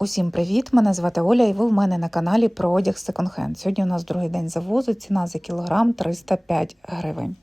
Усім привіт! Мене звати Оля, і ви в мене на каналі про одяг секонд-хенд. Сьогодні у нас другий день завозу, ціна за кілограм 305 гривень.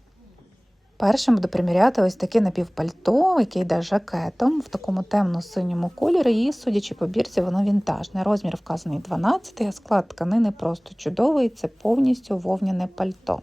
Першим буду приміряти ось таке напівпальто, яке йде жакетом в такому темно-синьому кольорі, і, судячи по бірці, воно вінтажне. Розмір вказаний 12, а склад тканини просто чудовий, це повністю вовняне пальто.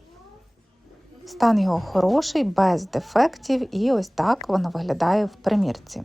Стан його хороший, без дефектів, і ось так воно виглядає в примірці.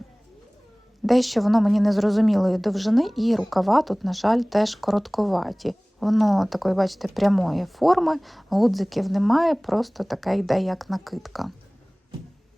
Дещо воно мені незрозумілої довжини, і рукава тут, на жаль, теж коротковаті. Воно такої, бачите, прямої форми, гудзиків немає, просто таке йде, як накидка.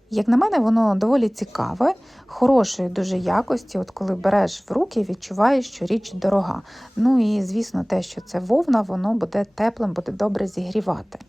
Як на мене, воно доволі цікаве, хорошої дуже якості. От коли береш в руки, відчуваєш, що річ дорога. Ну і звісно, те, що це вовна, воно буде теплим, буде добре зігрівати.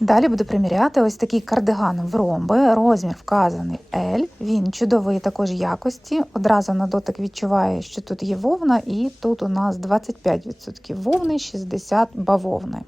Далі буду приміряти ось такий кардиган в ромби. Розмір вказаний L. Він чудової також якості. Одразу на дотик відчуває, що тут є вовна, і тут у нас 25% вовни, 60% бавовни.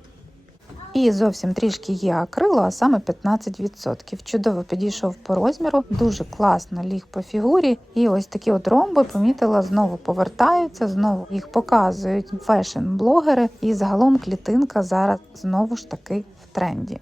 І зовсім трішки є акрилу, а саме 15%. Чудово підійшов по розміру, дуже класно ліг по фігурі. І ось такі от ромби помітила, знову повертаються, знову їх показують фешн-блогери. І загалом клітинка зараз знову ж таки в тренді.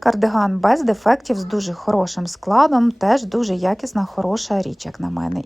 Кардиган без дефектів з дуже хорошим складом, теж дуже якісна, хороша річ, як на мене.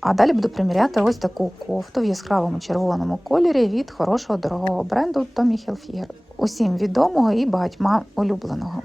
А далі буду приміряти ось таку кофту в яскравому червоному кольорі від хорошого дорогого бренду Tommy Hilfiger. Усім відомого і багатьма улюбленого.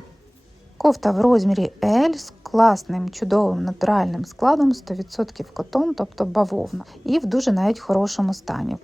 Кофта в розмірі L з класним, чудовим натуральним складом 100% котон, тобто бавовна, і в дуже навіть хорошому стані.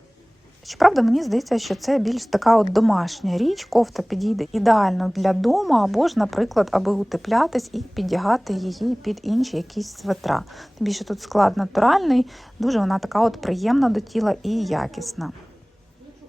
Щоправда, мені здається, що це більш така от домашня річ, кофта підійде ідеально для дому, або ж, наприклад, аби утеплятись і піддягати її під інші якісь светра. Тим більше тут склад натуральний, дуже вона така от приємна до тіла і якісна.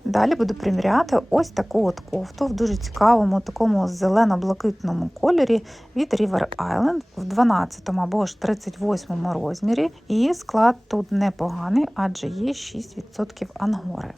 Далі буду приміряти ось таку от кофту в дуже цікавому такому зелено-блакитному кольорі від River Island в 12 або ж 38 розмірі. І склад тут непоганий, адже є 6% ангори.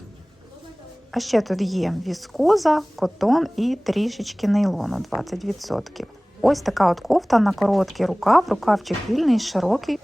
А ще тут є віскоза, котон і трішечки нейлону 20%. Ось така от кофта на короткий рукав, рукавчик вільний, широкий.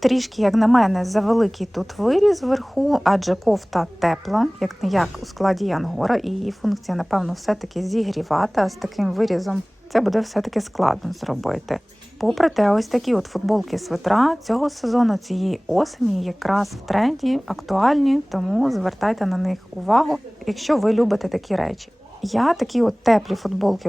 Трішки, як на мене, завеликий тут виріз вверху, адже кофта тепла, як не як у складі ангора, і її функція, напевно, все-таки зігрівати, а з таким вирізом це буде все-таки складно зробити. Попри те, ось такі от футболки свитра цього сезону, цієї осені, якраз в тренді, актуальні, тому звертайте на них увагу, якщо ви любите такі речі. Я такі от теплі футболки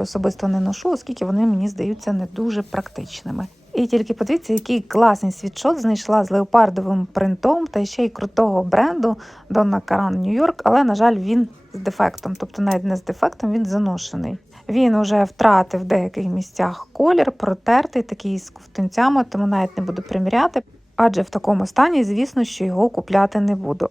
особисто не ношу, оскільки вони мені здаються не дуже практичними. І тільки подивіться, який класний світшот знайшла з леопардовим принтом та ще й крутого бренду Donna Karan New York, але, на жаль, він з дефектом, тобто навіть не з дефектом, він заношений. Він уже втратив в деяких місцях колір, протертий, такий з ковтунцями, тому навіть не буду приміряти. Адже в такому стані, звісно, що його купляти не буду.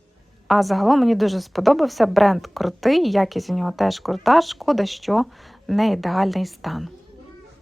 А загалом мені дуже сподобався бренд крутий, якість у нього теж крута. Шкода, що не ідеальний стан.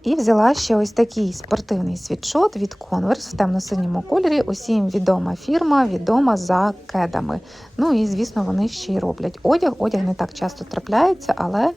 І взяла ще ось такий спортивний світшот від Converse в темно-синьому кольорі. Усім відома фірма, відома за кедами. Ну і, звісно, вони ще й роблять одяг. Одяг не так часто трапляється, але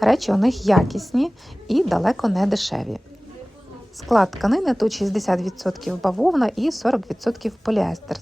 речі у них якісні і далеко не дешеві. Склад тканини тут 60% бавовна і 40% поліестер.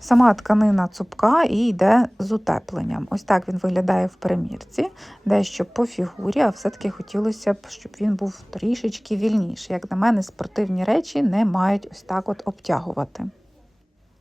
Сама тканина цупка і йде з утепленням. Ось так він виглядає в перемірці, дещо по фігурі, а все-таки хотілося б, щоб він був трішечки вільніший. Як на мене, спортивні речі не мають ось так от обтягувати.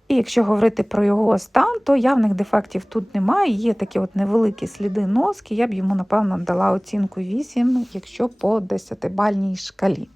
І якщо говорити про його стан, то явних дефектів тут немає. Є такі от невеликі сліди носки. Я б йому, напевно, дала оцінку 8, якщо по 10-бальній шкалі.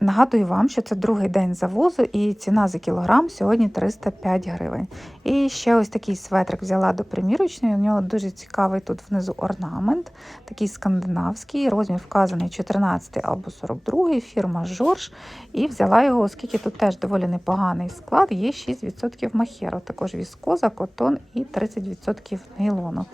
Нагадую вам, що це другий день завозу і ціна за кілограм сьогодні 305 гривень. І ще ось такий светрик взяла до примірочної. У нього дуже цікавий тут внизу орнамент, такий скандинавський, розмір вказаний 14 або 42 фірма Жорж. І взяла його, оскільки тут теж доволі непоганий склад, є 6% махеру, також віскоза, котон і 30% нейлону.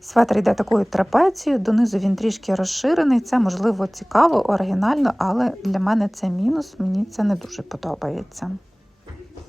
Светр йде такою трапецією, донизу він трішки розширений. Це, можливо, цікаво, оригінально, але для мене це мінус, мені це не дуже подобається.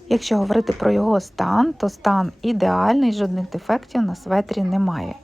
Якщо говорити про його стан, то стан ідеальний, жодних дефектів на светрі немає.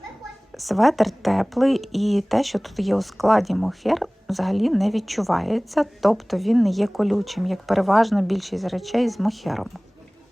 Светр теплий і те, що тут є у складі мохер, взагалі не відчувається, тобто він не є колючим, як переважно більшість речей з мохером.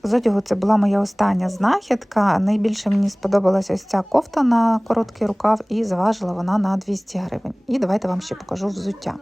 З одягу це була моя остання знахідка. Найбільше мені сподобалася ось ця кофта на короткий рукав, і зважила вона на 200 гривень. І давайте вам ще покажу взуття.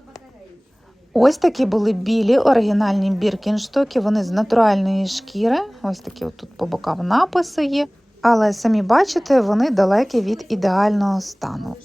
Ось такі були білі оригінальні біркінштоки. Вони з натуральної шкіри. Ось такі тут по бокам написи є. Але самі бачите, вони далекі від ідеального стану.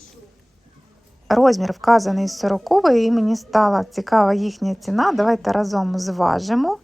Розмір вказаний 40 і мені стала цікава їхня ціна. Давайте разом зважимо.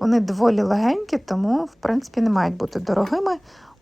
Вони доволі легенькі, тому, в принципі, не мають бути дорогими.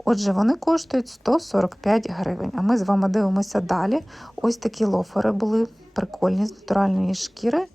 Отже, вони коштують 145 гривень. А ми з вами дивимося далі. Ось такі лофери були прикольні з натуральної шкіри.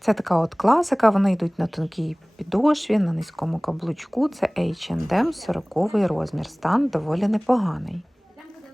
Це така от класика, вони йдуть на тонкій підошві, на низькому каблучку. Це H&M 40 розмір, стан доволі непоганий.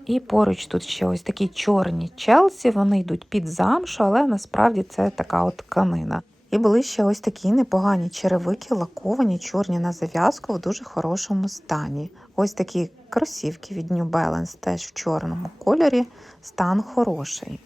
І поруч тут ще ось такі чорні челсі, вони йдуть під замшу, але насправді це така от тканина. І були ще ось такі непогані черевики, лаковані, чорні на зав'язку в дуже хорошому стані. Ось такі кросівки від New Balance теж в чорному кольорі, стан хороший.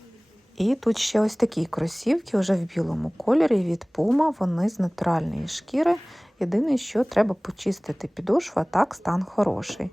І тут ще ось такі кросівки вже в білому кольорі від Puma, вони з натуральної шкіри. Єдине, що треба почистити підошву, а так стан хороший.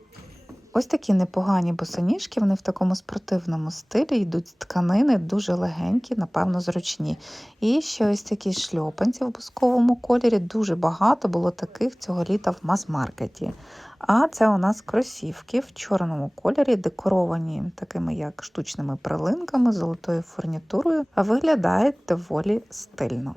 Ось такі непогані босоніжки, вони в такому спортивному стилі йдуть з тканини, дуже легенькі, напевно, зручні. І ще ось такі шльопанці в бусковому кольорі. Дуже багато було таких цього літа в мас-маркеті. А це у нас кросівки в чорному кольорі, декоровані такими як штучними прилинками, золотою фурнітурою, виглядають доволі стильно.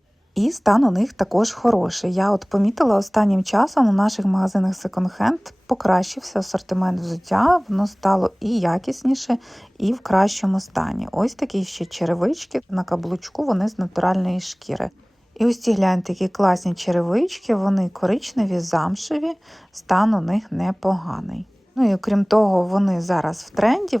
І стан у них також хороший. Я от помітила останнім часом у наших магазинах секонд-хенд покращився асортимент взуття, воно стало і якісніше, і в кращому стані. Ось такі ще черевички на каблучку, вони з натуральної шкіри. І ось ці гляньте, які класні черевички, вони коричневі, замшеві, стан у них непоганий. Ну і окрім того, вони зараз в тренді.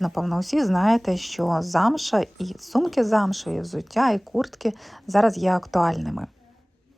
Напевно, усі знаєте, що замша і сумки замшові, взуття і куртки зараз є актуальними.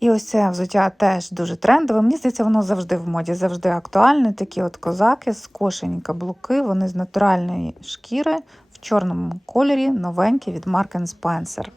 І ось це взуття теж дуже трендове. Мені здається, воно завжди в моді, завжди актуальне. Такі от козаки, скошені каблуки, вони з натуральної шкіри в чорному кольорі, новенькі від Mark Spencer.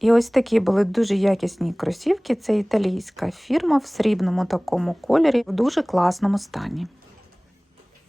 І ось такі були дуже якісні кросівки. Це італійська фірма в срібному такому кольорі, в дуже класному стані.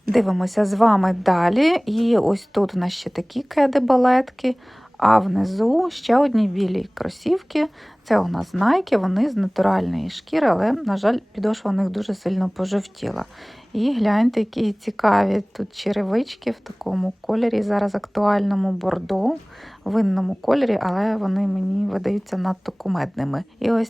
Дивимося з вами далі. І ось тут у нас ще такі кеди-балетки, а внизу ще одні білі кросівки. Це у нас Nike, вони з натуральної шкіри, але, на жаль, підошва у них дуже сильно пожовтіла. І гляньте, які цікаві тут черевички в такому кольорі, зараз актуальному бордо, винному кольорі, але вони мені видаються надто кумедними. І ось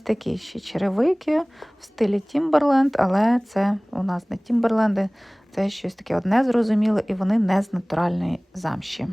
такі ще черевики в стилі Timberland, але це у нас не Timberland, це щось таке одне зрозуміле, і вони не з натуральної замші.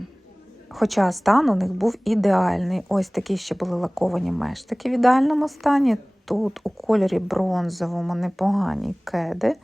Хоча стан у них був ідеальний. Ось такі ще були лаковані мештики в ідеальному стані. Тут у кольорі бронзовому непогані кеди.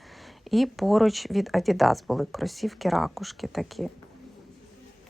І поруч від Adidas були кросівки, ракушки такі.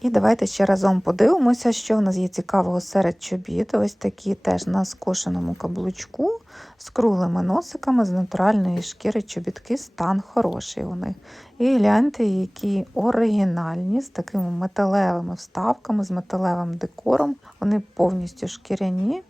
І давайте ще разом подивимося, що в нас є цікавого серед чобіт. Ось такі теж на скошеному каблучку з круглими носиками з натуральної шкіри чобітки, стан хороший у них. І гляньте, які оригінальні, з такими металевими вставками, з металевим декором. Вони повністю шкіряні.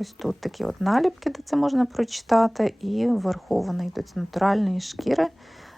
Ось тут такі от наліпки, де це можна прочитати, і вверху вони йдуть з натуральної шкіри.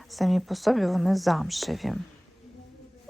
Самі по собі вони замшеві.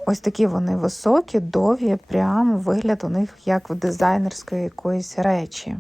Ось такі вони високі, довгі, прям вигляд у них як в дизайнерської якоїсь речі.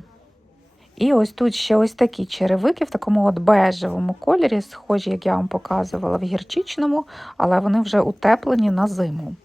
І ось тут ще ось такі черевики в такому от бежевому кольорі, схожі, як я вам показувала, в гірчичному, але вони вже утеплені на зиму.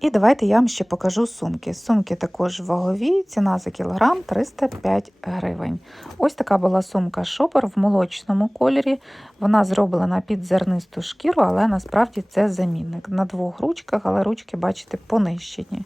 І давайте я вам ще покажу сумки. Сумки також вагові, ціна за кілограм 305 гривень. Ось така була сумка шопер в молочному кольорі. Вона зроблена під зернисту шкіру, але насправді це замінник. На двох ручках, але ручки, бачите, понищені.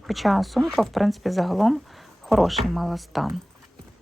Хоча сумка, в принципі, загалом хороший мала стан.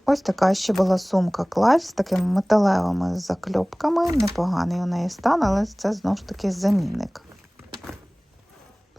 Ось така ще була сумка клач з такими металевими закльопками. Непоганий у неї стан, але це знову ж таки замінник.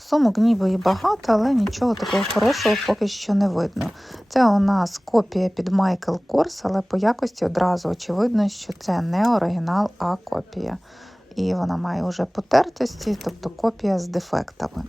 Сумок ніби і багато, але нічого такого хорошого поки що не видно. Це у нас копія під Michael Kors, але по якості одразу очевидно, що це не оригінал, а копія. І вона має вже потертості, тобто копія з дефектами.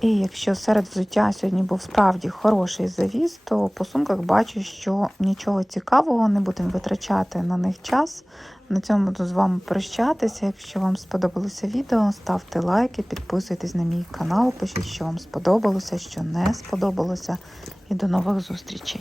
І якщо серед взуття сьогодні був справді хороший завіз, то по сумках бачу, що нічого цікавого не будемо витрачати на них час. На цьому буду з вами прощатися. Якщо вам сподобалося відео, ставте лайки, підписуйтесь на мій канал, пишіть, що вам сподобалося, що не сподобалося. І до нових зустрічей!